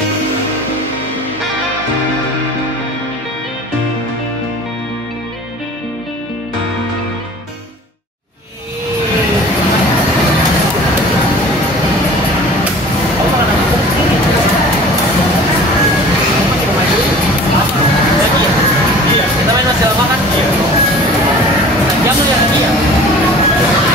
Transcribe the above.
gue